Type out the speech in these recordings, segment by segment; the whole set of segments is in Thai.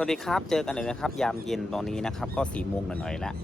สวัสดีครับ เจอกันเลยนะครับ ยามเย็นตอนนี้นะครับ ก็สี่โมงหน่อยๆแล้ว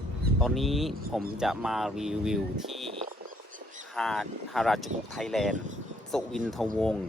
ตอนนี้ผมจะมารีวิวที่หาดฮาราจูกุไทยแลนด์ สุวินทวงศ์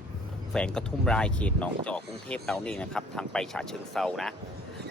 แฝงกระทุ่มรายเขตหนองจอกกรุงเทพเรานี่นะครับ ทางไปฉะเชิงเซานะ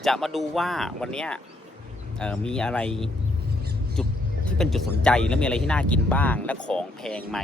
จะมาดูว่าวันนี้มีอะไรจุดที่เป็นจุดสนใจและมีอะไรที่น่ากินบ้างและของแพงไหม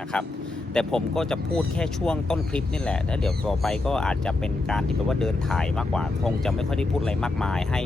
นะครับ แต่ผมก็จะพูดแค่ช่วงต้นคลิปนี่แหละ แล้วเดี๋ยวต่อไปก็อาจจะเป็นการที่แบบว่าเดินถ่ายมากกว่า คงจะไม่ค่อยได้พูดอะไรมากมาย ให้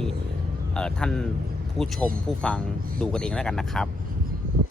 ท่านผู้ชมผู้ฟังดูกันเองแล้วกันนะครับ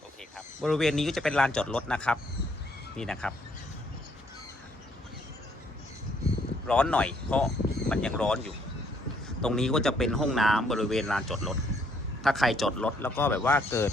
โอเคครับ บริเวณนี้ก็จะเป็นลานจอดรถนะครับ นี่นะครับ ร้อนหน่อย เพราะมันยังร้อนอยู่ ตรงนี้ก็จะเป็นห้องน้ำบริเวณลานจอดรถ ถ้าใครจอดรถแล้วก็แบบว่าเกิด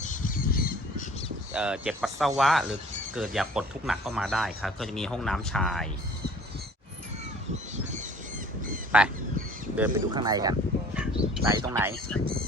เเจ็บปัสสาวะหรือ เกิดอยากปลดทุกข์หนักก็มาได้ครับ ก็จะมีห้องน้ำชาย ไป เดินไปดูข้างในกันไหนตรงไหน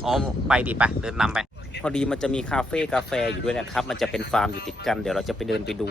อ๋อ ไปดิไปเดินนำไป พอดีมันจะมีคาเฟ่กาแฟอยู่ด้วยนะครับ มันจะเป็นฟาร์มอยู่ติดกัน เดี๋ยวเราจะไปเดินไปดู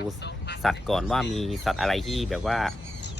สัตว์ก่อนว่ามีสัตว์อะไรที่แบบว่า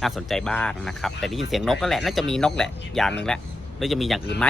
น่าสนใจบ้างนะครับ แต่ได้ยินเสียงนกก็แหละ น่าจะมีนกแหละ อย่างหนึ่งแหละ แล้วจะมีอย่างอื่นไหม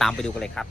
ตามไปดูกันเลยครับ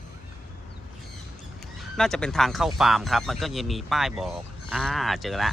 น่าจะเป็นทางเข้าฟาร์มครับ มันก็ยังมีป้ายบอก อ่า เจอละ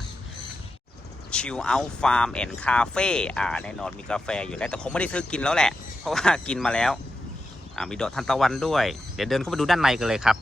Chill Out Farm and Cafe อ่า แน่นอนมีกาแฟอยู่แล้ว แต่คงไม่ได้ซื้อกินแล้วแหละ เพราะว่ากินมาแล้ว อ่า มีดอกทานตะวันด้วย เดี๋ยวเดินเข้าไปดูด้านในกันเลยครับ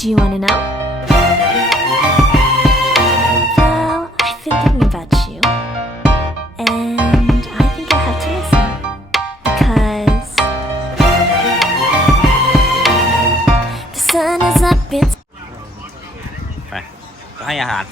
Do you want to know?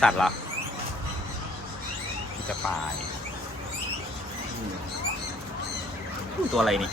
สัตว์เหรอจะปลายอืมตัวอะไรนี่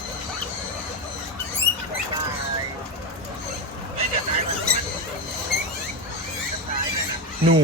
หนู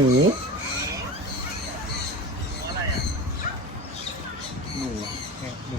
หนูเนี่ยหนู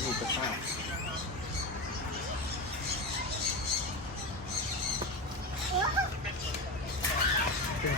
หนูจะป้าเ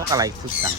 นกอะไรคึกจัง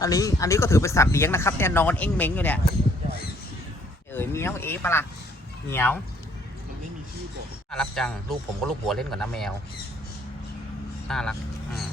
อันนี้อันนี้ก็ถือเป็นสัตว์เลี้ยงนะครับเนี่ยนอนเอ็งเม้งอยู่เนี่ยเอ๋ยเมียวเอ๋ปะล่ะเหมียวมันไม่มีชื่อบอกน่ารักจังลูกผมก็ลูกหัวเล่นกับน้าแมวน่ารักอืม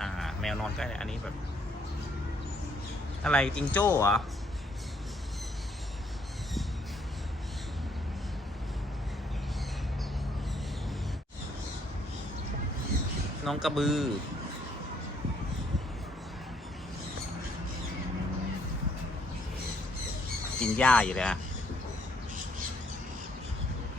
อ่า แมวนอนใกล้เลยอันนี้แบบ อะไรจิงโจ้เหรอน้องกระบือ กินหญ้าอยู่เลยอะ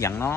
อย่างน้อ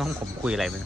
น้องผมคุยอะไรมัน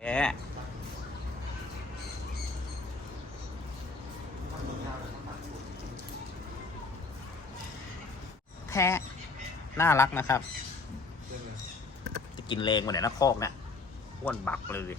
แอะแพะน่ารักนะครับ จะกินแรงมาเนี่ยนะคอกเนี่ยอ้วนบักเลย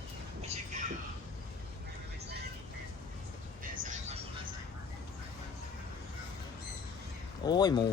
โอ้ยหมู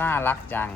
น่ารักจัง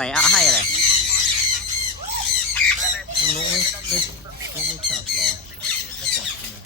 ไหนอะให้อะไรนกไม่ไม่นกไม่จับหรอไม่จับใช่ไหม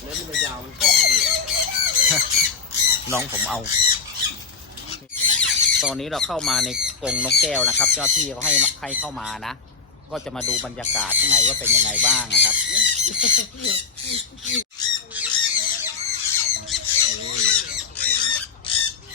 เนื้อมันยาวมันกรอบอยู่น้องผมเอา ตอนนี้เราเข้ามาในกรงนกแก้วนะครับ เจ้าที่เขาให้มาให้เข้ามานะ ก็จะมาดูบรรยากาศข้างในว่าเป็นยังไงบ้างนะครับ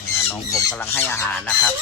อ่าน้องผมกำลังให้อาหารนะครับ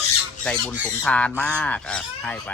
ใจบุญสมทานมากอะให้ไป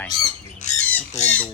ตูมดู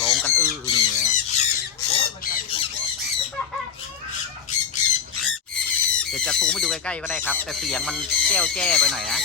ร้องกันอื้ออึงเลยเดี๋ยวจะซูมไปดูใกล้ๆก็ได้ครับ แต่เสียงมันแจ้วแจ้ไปหน่อยนะ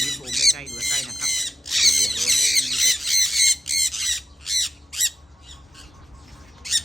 นี่ซูมใกล้ๆดูใกล้ๆนะครับดูเหลืองเลยว่าไม่มีแต่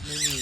ไม่มี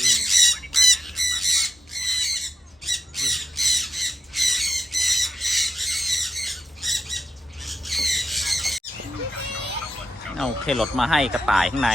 เอาเครถมาให้กระต่ายข้างใน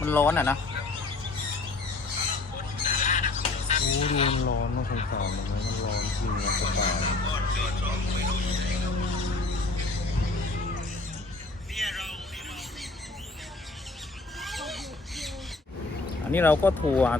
มันร้อนอะนะโอ้ดูมันร้อนมากสงสารมันนะมันร้อนจริงนะกระต่าย อันนี้เราก็ทัวร์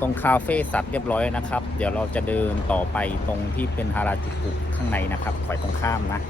ตรงคาเฟ่สัตว์เรียบร้อยนะครับ เดี๋ยวเราจะเดินต่อไปตรงที่เป็นฮาราจูกุข้างในนะครับฝ่ายตรงข้ามนะ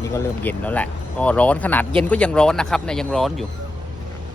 นี่ก็เริ่มเย็นแล้วแหละ ก็ร้อนขนาดเย็นก็ยังร้อนนะครับเนี่ยยังร้อนอยู่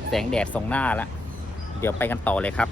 แสงแดดส่องหน้าแล้วเดี๋ยวไปกันต่อเลยครับ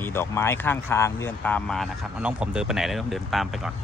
มีดอกไม้ข้างทางเดินตามมานะครับน้องผมเดินไปไหนแล้วต้องเดินตามไปก่อน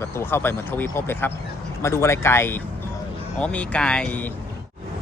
ประตูเข้าไปเหมือนทวีภพเลยครับ มาดูอะไรไก่อ๋อมีไก่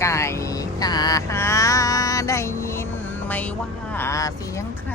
ไก่จ๋าได้ยินไหม่ว่าเสียงใคร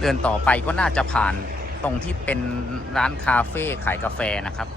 เดินต่อไปก็น่าจะผ่านตรงที่เป็นร้านคาเฟ่ขายกาแฟนะครับ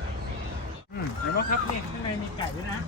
อืมเห็นไหมครับนี่ข้างในมีไก่ด้วยนะ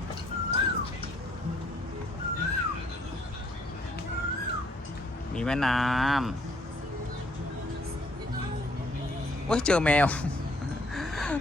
มีแม่น้ำเว้ยเจอแมว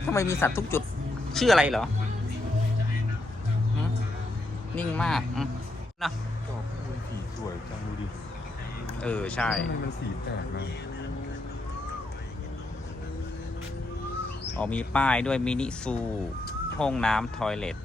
ทำไมมีสัตว์ทุกจุด ชื่ออะไรเหรอหืมนิ่งมากอืมนะดอกมันสีสวยจังดูดิ เออ ใช่ทำไมมันสีแปลกนะอ๋อมีป้ายด้วยมินิซูห้องน้ำทอยเล็ต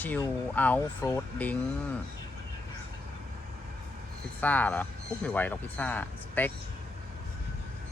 ชิลเอาท์ฟรุตดิงพิซซ่าเหรอพูดไม่ไหวหรอกพิซซ่า สเต็ก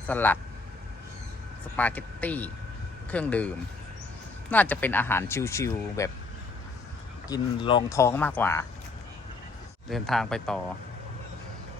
สลัด สปาเกตตี้ เครื่องดื่ม น่าจะเป็นอาหารชิลๆแบบกินรองท้องมากกว่า เดินทางไปต่อ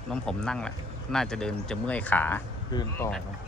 น้องผมนั่งแหละ น่าจะเดินจะเมื่อยขา เดินต่อนะ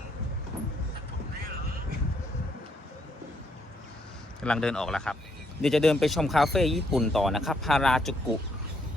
กำลังเดินออกแล้วครับ เดี๋ยวจะเดินไปชมคาเฟ่ญี่ปุ่นต่อนะครับฮาราจูกุ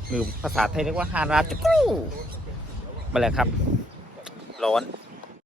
หรือภาษาไทยเรียกว่าฮาราจูกุไปเลยครับ ร้อน